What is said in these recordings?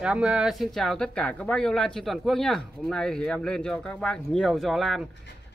Em ờ, xin chào tất cả các bác yêu lan trên toàn quốc nhá. Hôm nay thì em lên cho các bác nhiều giò lan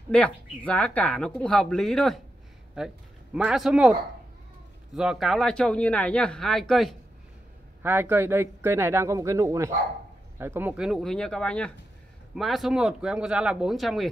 đẹp, giá cả nó cũng hợp lý thôi. Đấy. Mã số 1 giò cáo lai châu như này nhá, hai cây. Hai cây đây cây này đang có một cái nụ này. Đấy có một cái nụ thôi nhá các bác nhá. Mã số 1 của em có giá là 400 000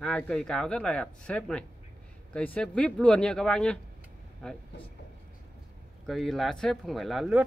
Hai cây cáo rất là đẹp, xếp này. Cây xếp vip luôn nha các bác nhá. Đấy. Cây lá xếp không phải lá lướt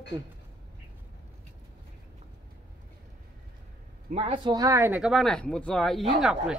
Mã số 2 này các bác này, một giò ý ngọc này,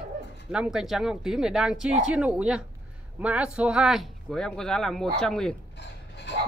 năm cánh trắng ngọc tím này đang chi chiết nụ nhá. Mã số 2 của em có giá là 100 000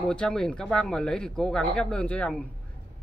100 000 các bác mà lấy thì cố gắng ghép đơn cho em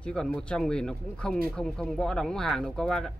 chứ còn 100 000 nó cũng không không không bỏ đóng hàng đâu các bác ạ.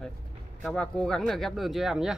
Đấy. Các bác cố gắng là ghép đơn cho em nhé.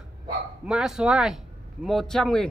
Mã số 2 100 000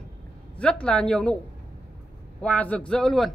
rất là nhiều nụ hoa rực rỡ luôn.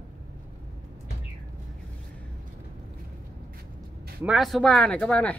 Mã số 3 này các bác này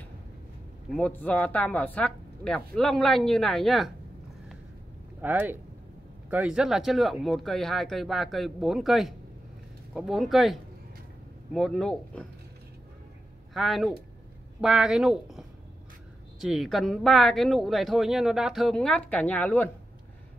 một giò tam bảo sắc, đẹp long lanh như này nhá. Đấy, cây rất là chất lượng, một cây, hai cây, ba cây, bốn cây. Có bốn cây. Một nụ, hai nụ, ba cái nụ. Chỉ cần ba cái nụ này thôi nhé, nó đã thơm ngát cả nhà luôn.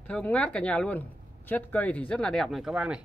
Thơm ngát cả nhà luôn. Chất cây thì rất là đẹp này các bác này.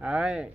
Đấy.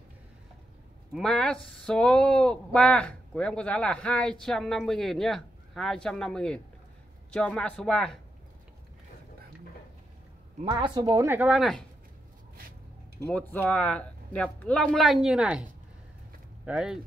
Mã số 3 của em có giá là 250.000 nhé 250.000 cho mã số 3 mã số 4 này các bác này. Một giò đẹp long lanh như này. Đấy.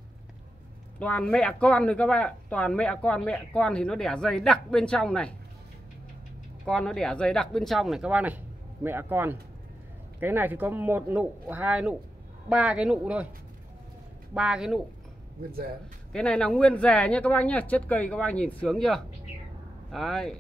Toàn mẹ con rồi các bạn toàn mẹ con mẹ con thì nó đẻ dày đặc bên trong này. Con nó đẻ dày đặc bên trong này các bác này. Mẹ con. Cái này thì có một nụ, hai nụ, ba cái nụ thôi. Ba cái nụ nguyên rẻ. Cái này là nguyên rẻ nha các bác nhé chất cây các bác nhìn sướng chưa? Đấy.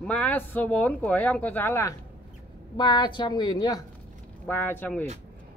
Mã số 4 của em có giá là 300 nghìn nhá. 300 nghìn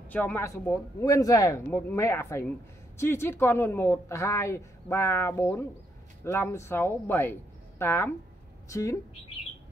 cho mã số 4 nguyên rẻ một mẹ phải chi chít con luôn. 1 2 3 4 5 6 7 8 9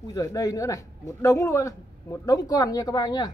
Ui giời đây nữa này. Một đống luôn một đống con nha các bác nhá.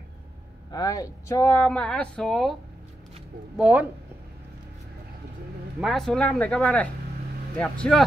Đấy, cho mã số 4 Mã số 5 này các bác này. Đẹp chưa?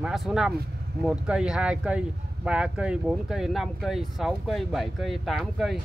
Mã số 5 1 cây 2 cây 3 cây 4 cây 5 cây 6 cây 7 cây 8 cây.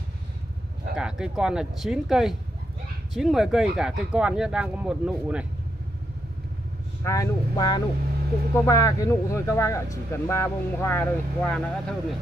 Cả cây con là 9 cây 9 10 cây cả cây con nhé, Đang có một nụ này. Hai nụ, ba nụ, Cũng có ba cái nụ thôi các bác ạ, Chỉ cần ba bông hoa thôi, Hoa nó đã thơm này.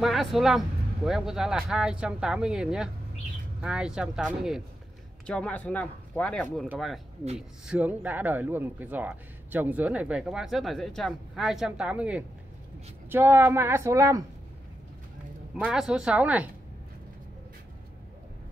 Mã số 5 của em có giá là 280.000 nhé. 280.000 cho mã số 5 quá đẹp luôn các bác này nhìn sướng đã đời luôn một cái giỏ. Trồng dớn này về các bác rất là dễ chăm. 280 nghìn. Cho mã số 5 mã số 6 này.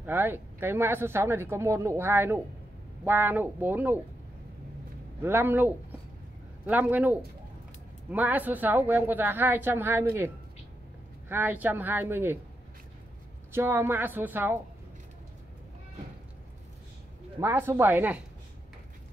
Đấy, cái mã số 6 này thì có một nụ, hai nụ, ba nụ, bốn nụ 5 nụ 5 cái nụ. Mã số 6 của em có giá 220 nghìn. 220 nghìn. Cho mã số 6 mã số 7 này.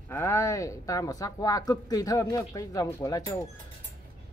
Đấy, tam bảo sắc hoa cực kỳ thơm nhá. Cái dòng của La Châu.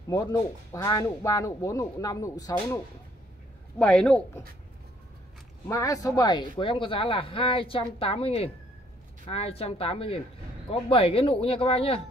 Một nụ hai nụ ba nụ bốn nụ năm nụ sáu nụ bảy nụ. Mã số 7 của em có giá là 280.000 280.000 có 7 cái nụ nha các bác nhá.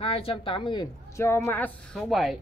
280.000 cho mã số 7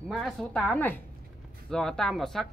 mã số 8 này. Giò tam bảo sắc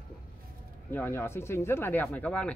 nhỏ nhỏ xinh xinh, rất là đẹp này các bác này.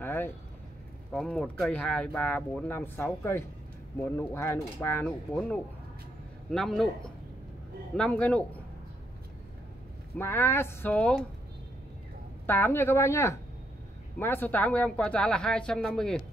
Đấy. Có một cây hai, ba, bốn, năm, sáu cây. Một nụ, hai nụ, ba nụ, bốn nụ, năm nụ, năm cái nụ. Mã số 8 nha các bác nhá. Mã số 8 của em có giá là 250 000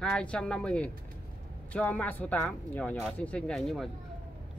250 000 cho mã số 8 nhỏ nhỏ xinh xinh này nhưng mà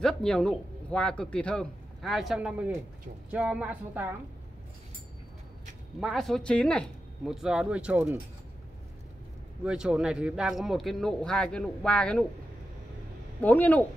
rất nhiều nụ, hoa cực kỳ thơm. 250 000 cho mã số 8 mã số 9 này một giò đuôi trồn. Đuôi trồn này thì đang có một cái nụ hai cái nụ ba cái nụ bốn cái nụ.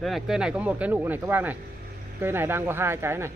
Đây này cây này có một cái nụ này các bác này. Cây này đang có hai cái này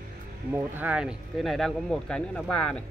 một hai này. Cây này đang có một cái nữa là ba này.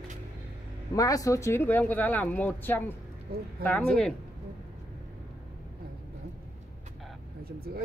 Mã số 9 của em có giá là 180 nghìn.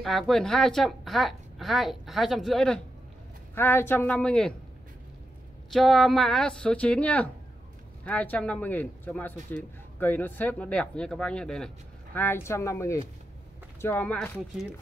À quên 200 2 2 250 thôi 250 nghìn cho mã số 9 nhá. 250 nghìn cho mã số 9 cây nó xếp nó đẹp nha các bác nhé. Đây này. 250 nghìn cho mã số 9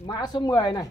mã số 10 này.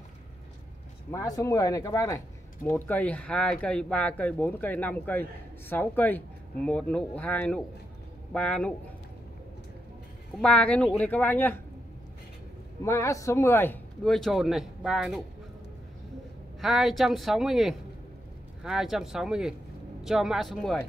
Mã số 10 này các bác này. Một cây, hai cây, ba cây, bốn cây, năm cây 6 cây. Một nụ, hai nụ, ba nụ. Có ba cái nụ này các bác nhé. Mã số 10 đuôi trồn này, ba nụ. 260 nghìn. 260 nghìn. Cho mã số 10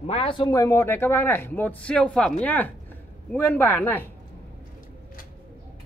Mã số 11 này các bác này Một siêu phẩm nhá. Nguyên bản này.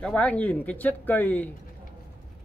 Các bác nhìn cái chất cây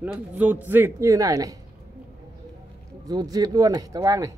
Nó rụt rịt như này này. Rụt rịt luôn này các bác này.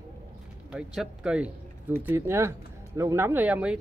Đấy, chất cây rụt rịt nhá. Lâu lắm rồi em mới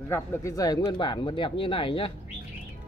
gặp được cái rể nguyên bản mà đẹp như này nhá.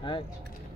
Đấy.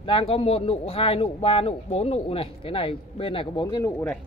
Đang có một nụ, hai nụ, ba nụ, bốn nụ này. Cái này bên này có bốn cái nụ này.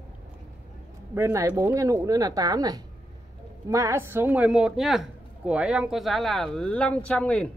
Bên này bốn cái nụ nữa là 8 này. Mã số 11 nhá. Của em có giá là 500 nghìn.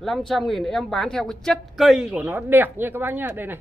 500 nghìn em bán theo cái chất cây của nó đẹp nha các bác nhá. Đây này.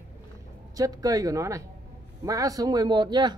Chất cây của nó này. Mã số 11 nhá.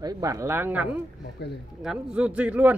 Đấy bản lá ngắn. Ngắn rụt rịt luôn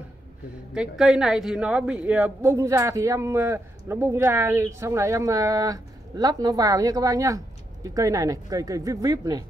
Cái cây này thì nó bị ờ, bung ra Thì em ờ, Nó bung ra xong này em ờ, Lắp nó vào nha các bác nhá. Cái cây này này Cây cây vip vip này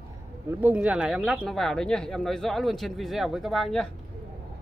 Nó bung ra là em lắp nó vào đấy nhá. Em nói rõ luôn trên video với các bác nhá.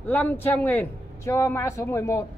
500 nghìn cho mã số 11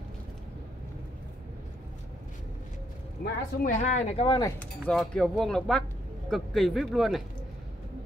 Mã số 12 này các bác này Giò Kiều Vuông Lộc Bắc Cực kỳ vip luôn này.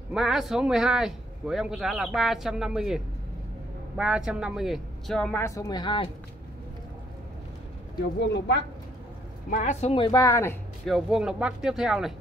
Mã số 12 của em có giá là 350 nghìn. 350 nghìn cho mã số 12 kiểu Vuông lục Bắc. Mã số 13 này, kiểu Vuông lục Bắc tiếp theo này.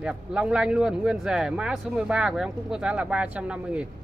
Đẹp long lanh luôn, Nguyên rẻ. Mã số 13 của em cũng có giá là 350 000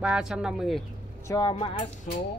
350 000 cho mã số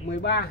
13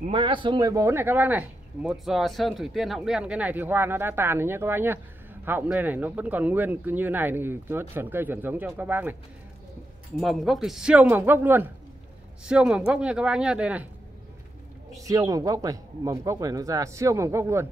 Mã số 14 này các bác này, Một giò sơn thủy tiên họng đen. Cái này thì hoa nó đã tàn rồi nha các bác nhé. Họng đây này nó vẫn còn nguyên như này thì Nó chuẩn cây chuẩn giống cho các bác này. Mầm gốc thì siêu mầm gốc luôn. Siêu mầm gốc nha các bác nhé Đây này. Siêu mầm gốc này Mầm gốc này nó ra siêu mầm gốc luôn.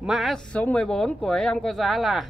Mã số 14 của em có giá là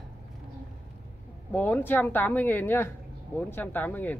480 nghìn nhá. 480 nghìn.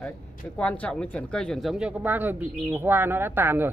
Đấy, cái quan trọng là chuẩn cây chuẩn giống cho các bác thôi bị hoa nó đã tàn rồi.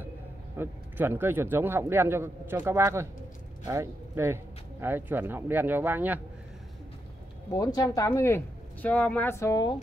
Nó chuẩn cây chuẩn giống họng đen cho cho các bác thôi. Đấy đây đấy, chuẩn họng đen cho các bác nhá. 480 nghìn cho mã số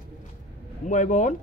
14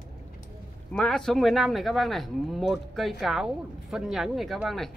mã số 15 này các bác này một cây cáo phân nhánh này các bác này.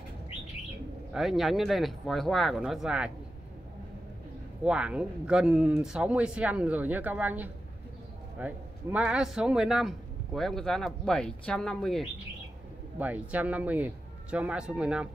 Đấy nhánh ở đây này vòi hoa của nó dài. Khoảng gần 60 cm rồi nhé các bác nhé Đấy. Mã số 15 của em có giá là 750 000 750 000 cho mã số 15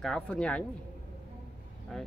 Cáo phân nhánh. Đấy.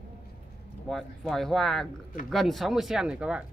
Vòi, vòi hoa gần 60 cm này các bạn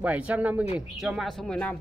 750 000 cho mã số 15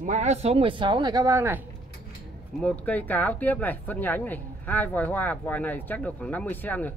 Mã số 16 này các bác này. Một cây cáo tiếp này phân nhánh này. Hai vòi hoa vòi này chắc được khoảng 50 cm rồi.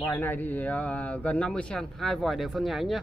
Vòi này thì uh, gần 50 cm hai vòi đều phân nhánh nhá.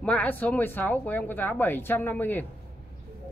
Mã số 16 của em có giá 750 nghìn.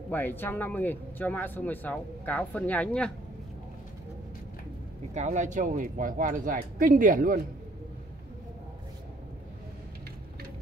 750 nghìn cho mã số 16 cáo phân nhánh nhá. Cái cáo lai châu này vòi hoa nó dài kinh điển luôn.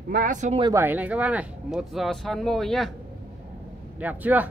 Mã số 17 này các bác này một giò son môi nhá. Đẹp chưa?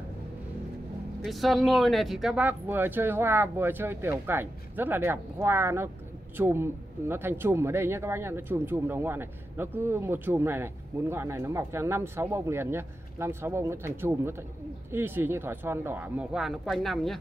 Cái son môi này thì các bác vừa chơi hoa, vừa chơi tiểu cảnh, rất là đẹp. Hoa nó chùm, nó thành chùm ở đây nhé các bác nhá nó chùm chùm đầu ngọn này. Nó cứ một chùm này này, một ngọn này nó mọc ra năm, sáu bông liền nhá năm, sáu bông nó thành chùm, nó thành y xì như thỏi son đỏ màu hoa nó quanh năm nhá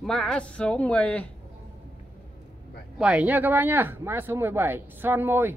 mã số 17 nhá các bác nhá mã số 17 son môi.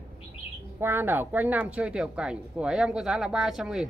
Hoa nở quanh năm, chơi tiểu cảnh. Của em có giá là 300 nghìn.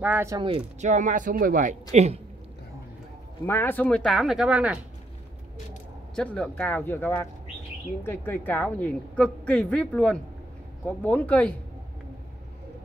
300 nghìn, cho mã số 17 mã số 18 này các bác này. Chất lượng cao chưa các bác? Những cây cây cáo nhìn cực kỳ vip luôn. Có bốn cây.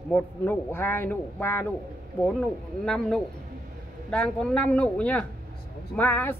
Một nụ hai nụ ba nụ bốn nụ năm nụ. Đang có 5 nụ nhá. Mã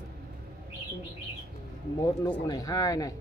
một nụ này hai này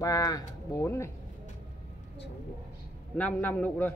ba bốn này. Năm năm nụ thôi.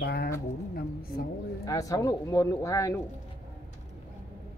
Ba bốn năm sáu. À sáu nụ một nụ hai nụ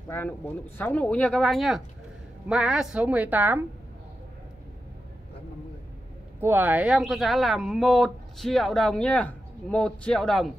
ba nụ, bốn nụ, sáu nụ nha các bác nhá. Mã số 18 của em có giá là 1 triệu đồng nhá. 1 triệu đồng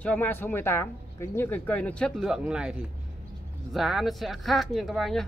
cho mã số 18 cái, những cái cây nó chất lượng này thì giá nó sẽ khác nha các bác nhá.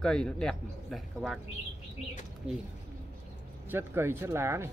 Cây nó đẹp đây các bác. Nhìn, chất cây, chất lá này.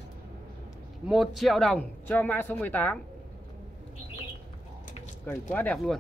1 triệu đồng cho mã số 18 cây quá đẹp luôn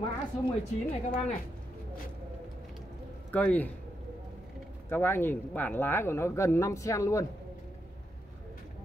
mã số 19 này các bác này. Cây. Các bác nhìn, bản lá của nó gần 5 cm luôn.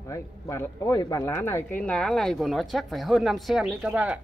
Đấy, bản, ôi, bản lá này, cái lá này của nó chắc phải hơn 5 cm đấy các bác ạ.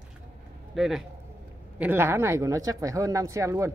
Đây này, cái lá này của nó chắc phải hơn 5 cm luôn.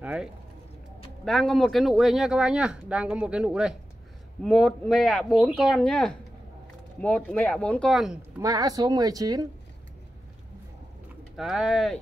Đấy. Đang có một cái nụ đây nhá các bác nhá, đang có một cái nụ đây. Một mẹ bốn con nhá. Một mẹ bốn con, mã số 19 đấy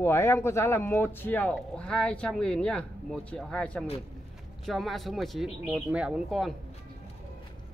của em có giá là 1 triệu 200 nghìn nhá. 1 triệu 200 nghìn. Cho mã số 19 một mẹ bốn con.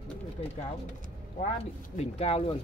Những cây cáo quá đỉnh, đỉnh cao luôn.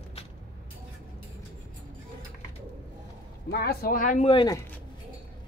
Mã số 20 này.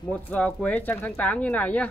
Một giò quế trăng tháng 8 như này nhá.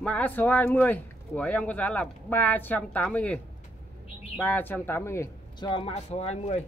Mã số 20 của em có giá là 380 nghìn. 380 nghìn. Cho mã số 20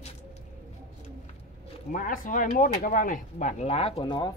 mã số 21 này các bác này bản lá của nó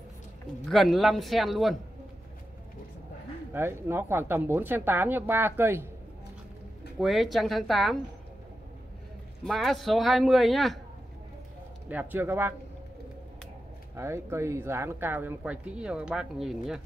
gần 5 sen luôn. Đấy, nó khoảng tầm 4 sen 8 nhá 3 cây. Quế trắng tháng 8 mã số 20 nhá. Đẹp chưa các bác? Đấy, cây giá nó cao em quay kỹ cho các bác nhìn nhá.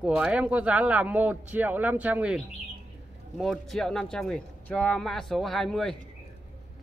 Của em có giá là 1 triệu 500 nghìn. 1 triệu 500 nghìn cho mã số 20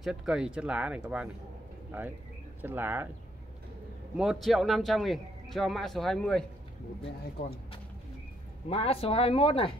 chất cây, chất lá này các bạn đấy, chất lá. 1 triệu 500 nghìn cho mã số 20 một mẹ hai con. Mã số 21 này.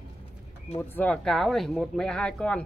Một giò cáo này một mẹ hai con.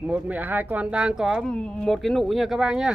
Một mẹ hai con đang có một cái nụ nha các bác nhá.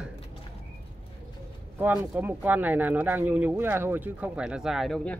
Con có một con này là nó đang nhú nhú ra thôi chứ không phải là dài đâu nhá.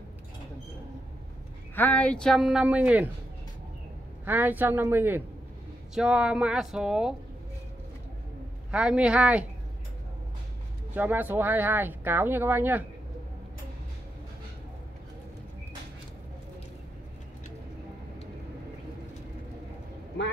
250 nghìn. 250 nghìn. Cho mã số 22 cho mã số 22 cáo nha các bác nhé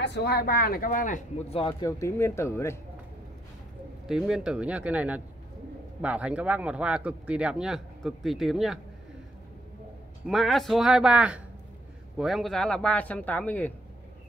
mã số 23 này các bác này. Một giò kiều tím nguyên tử đây. Tím nguyên tử nhá, cái này là bảo hành các bác một hoa cực kỳ đẹp nhá, cực kỳ tím nhá. Mã số 23 của em có giá là 380.000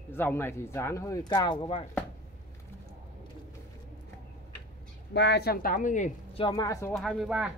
dòng này thì giá nó hơi cao các bạn 380.000 cho mã số 23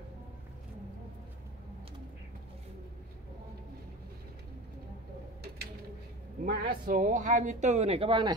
Mã số 24 này các bác này.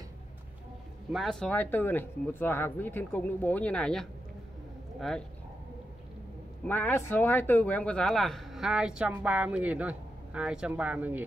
Mã số 24 này, Một giò hạc vĩ thiên cung nữ bố như này nhá. Đấy. Mã số 24 của em có giá là 230.000 thôi 230.000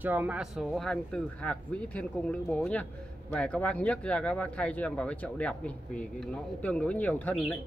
Cho mã số 24 hạc vĩ thiên cung nữ bố nhá. Về các bác nhấc ra, các bác thay cho em vào cái chậu đẹp đi, vì nó cũng tương đối nhiều thân đấy.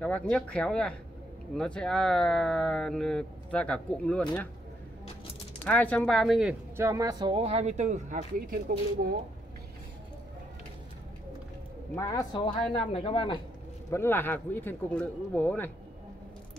Các bác nhấc khéo ra, nó sẽ à, ra cả cụm luôn nhá. 230 nghìn cho mã số 24 Hà vĩ thiên cung nữ bố. Mã số 25 này các bạn này, vẫn là Hà vĩ thiên cung nữ bố này.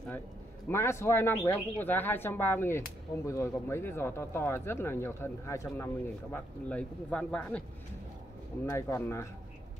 Đấy. mã số 25 của em cũng có giá 230 nghìn. Hôm vừa rồi có mấy cái giò to to, rất là nhiều thân 250 nghìn các bác lấy cũng vãn vãn này. Hôm nay còn à,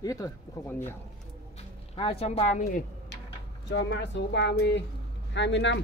ít thôi, cũng không còn nhiều. 230 nghìn cho mã số 30 25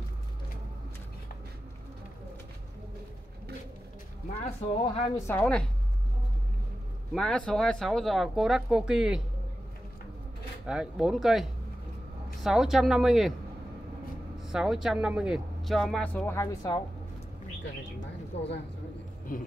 mã số 26 này. Mã số 26 giò Kodak Koki Đấy, 4 cây. 650 nghìn. 650 nghìn cho mã số 26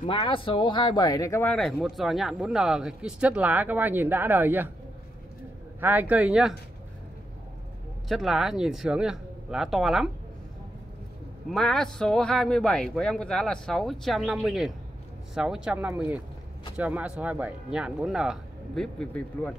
Mã số 27 này các bác này, một giò nhạn 4N cái chất lá các bác nhìn đã đời chưa? Hai cây nhá. Chất lá nhìn sướng nhá, lá to lắm. Mã số 27 của em có giá là 650 000 650 000 cho mã số 27 nhạn 4N vip vip vip luôn.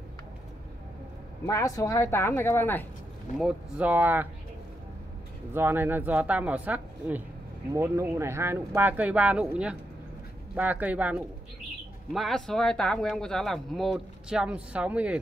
Mã số 28 này các bác này, một giò giò này là giò tam màu sắc. Ừ, một nụ này, hai nụ, ba cây ba nụ nhá. Ba cây ba nụ. Mã số 28 của em có giá là 160 nghìn.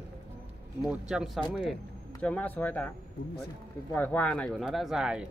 160 nghìn cho mã số 28 Đấy, cái vòi hoa này của nó đã dài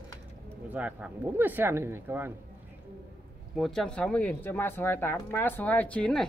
dài khoảng 40 cm này, này các bạn. 160 nghìn cho mã số 28 mã số 29 này.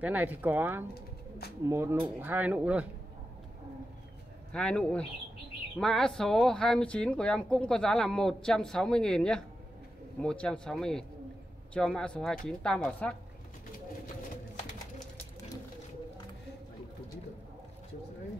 Cái này thì có một nụ hai nụ thôi. Hai nụ này. Mã số 29 của em cũng có giá là 160 nghìn nhé 160 nghìn cho mã số 29 tam bảo sắc Tụt- tụt ít rồi. Triệu rưỡi.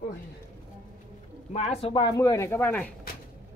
Ôi. Mã số 30 này các bác này.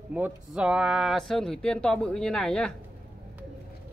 Một giò sơn thủy tiên to bự như này nhá.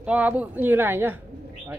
To bự như này nhá. Đấy.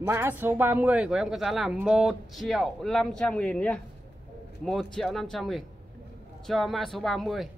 Mã số 30 của em có giá là 1 triệu 500 nghìn nhá. 1 triệu 500 nghìn Cho mã số 30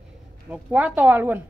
Nó quá to luôn.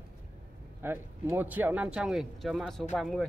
Đấy, 1 triệu 500 nghìn cho mã số 30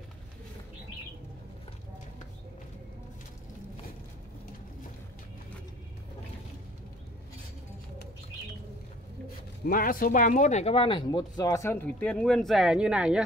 Mã số 31 này các bác này, một giò sơn thủy tiên nguyên rẻ như này nhé.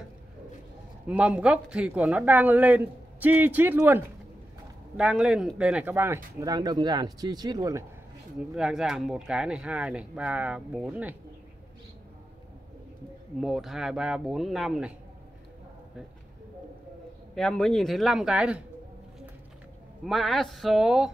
Mầm gốc thì của nó đang lên chi chít luôn. Đang lên đây này các bác này, nó đang đầm ra này, chi chít luôn này. Đang ra một cái này, hai này, ba, bốn này. 1 2 3 4 5 này. Đấy. Em mới nhìn thấy 5 cái thôi. Mã số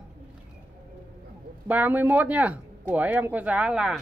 31 nhá, của em có giá là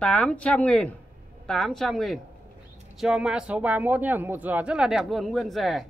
800 nghìn 800 nghìn. Cho mã số 31 nhá Một giò rất là đẹp luôn Nguyên rẻ.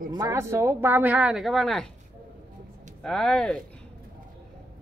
Mã số 32 này các bác này. Đấy.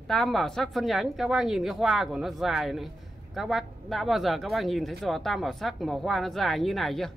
Tam bảo sắc phân nhánh Các bác nhìn cái hoa của nó dài này. Các bác đã bao giờ các bác nhìn thấy giò tam bảo sắc Mà hoa nó dài như này chưa?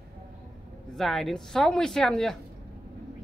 Dài đến 60 cm chưa?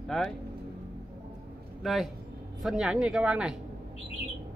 Đấy. Đây Phân nhánh này các bác này.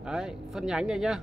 Đấy Phân nhánh này nhá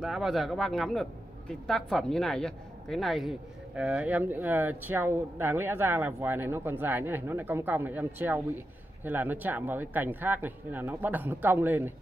đã bao giờ các bác ngắm được cái tác phẩm như này chứ cái này thì uh, em uh, treo đáng lẽ ra là vòi này nó còn dài như này nó lại cong cong này em treo bị hay là nó chạm vào cái cành khác này hay là nó bắt đầu nó cong lên này.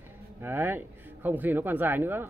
Đấy không thì nó còn dài nữa.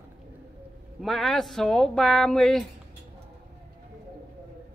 Mã số 30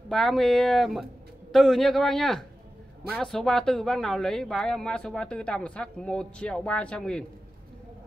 34 nhé các bác nhá. Mã số 34 bác nào lấy báo em mã số 34 một sắc 1 triệu 300 nghìn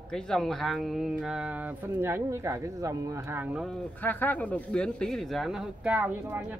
cái dòng hàng à, phân nhánh với cả cái dòng hàng nó khác khác, nó đột biến tí thì giá nó hơi cao như các bác nhé.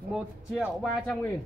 1 triệu 300 nghìn.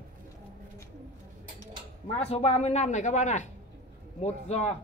Mã số 35 này các bác này. Một giò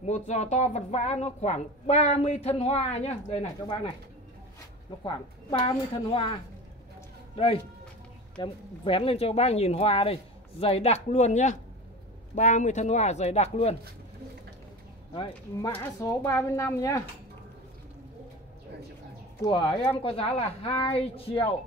một giò to vật vã nó khoảng 30 thân hoa nhá đây này các bác này. Nó khoảng 30 thân hoa. Đây, em vén lên cho các bác nhìn hoa đây. Dày đặc luôn nhá 30 thân hoa dày đặc luôn. Đấy, mã số 35 nhá. Của em có giá là 2 triệu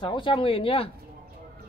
600 nghìn nhá.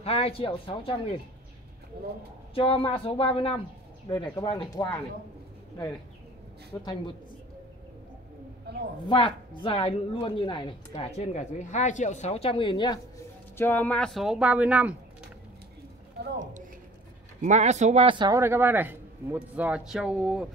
2 triệu 600 nghìn. Cho mã số 35 đây này các bác này hoa này. Đây này nó thành một vạt dài luôn như này này. Cả trên cả dưới 2 triệu 600 nghìn nhá. Cho mã số 35 mã số 36 này các bác này. Một giò trâu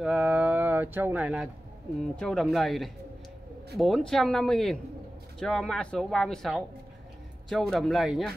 uh, trâu này là um, trâu đầm lầy này. 450 nghìn cho mã số 36 trâu đầm lầy nhá.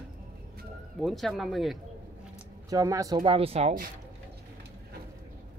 450 nghìn cho mã số 36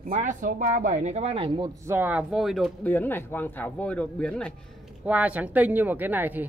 Mã số 37 này các bác này Một giò vôi đột biến này Hoàng thảo vôi đột biến này. Hoa trắng tinh nhưng mà cái này thì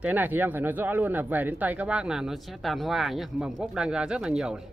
Cái này thì em phải nói rõ luôn là về đến tay các bác là nó sẽ tàn hoa nhé Mầm gốc đang ra rất là nhiều này.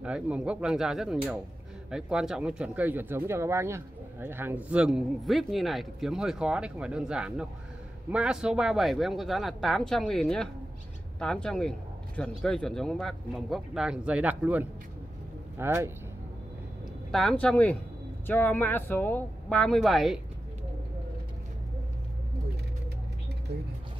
Đấy mầm gốc đang ra rất là nhiều. Đấy quan trọng là chuẩn cây chuẩn giống cho các bác nhé Đấy, hàng rừng vip như này thì kiếm hơi khó đấy không phải đơn giản đâu. Mã số 37 của em có giá là 800 nghìn nhé 800 nghìn chuẩn cây chuẩn giống các bác mầm gốc đang dày đặc luôn. Đấy 800 nghìn cho mã số 37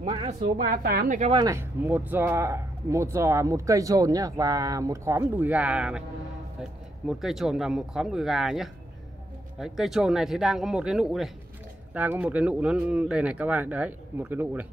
mã số 38 này các bác này một giò một giò một cây trồn nhá và một khóm đùi gà này. Đấy, một cây trồn và một khóm đùi gà nhá. Đấy, cây trồn này thì đang có một cái nụ này đang có một cái nụ nó đây này các bạn đấy một cái nụ này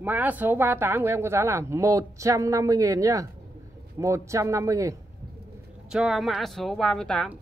mã số 38 của em có giá là 150.000 nhá. 150.000 cho mã số 38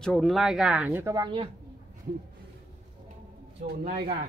trồn lai gà nhé các bạn nhé trồn lai gà.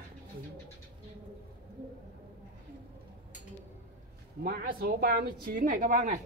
Mã số 39 này các bác này.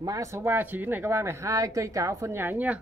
Mã số 39 này các bác này, hai cây cáo phân nhánh nhá.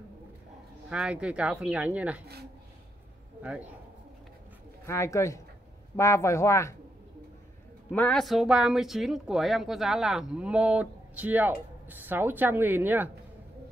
Hai cây cáo phân nhánh như này. Đấy. Hai cây. Ba vòi hoa. Mã số 39 của em có giá là 1 triệu 600 nghìn nhá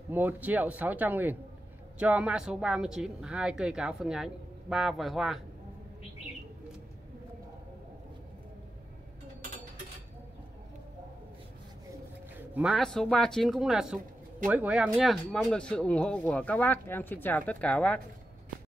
1 triệu 600 nghìn Cho mã số 39 hai cây cáo phân nhánh ba vòi hoa Mã số 39 cũng là số cuối của em nhé. Mong được sự ủng hộ của các bác. Em xin chào tất cả các bác.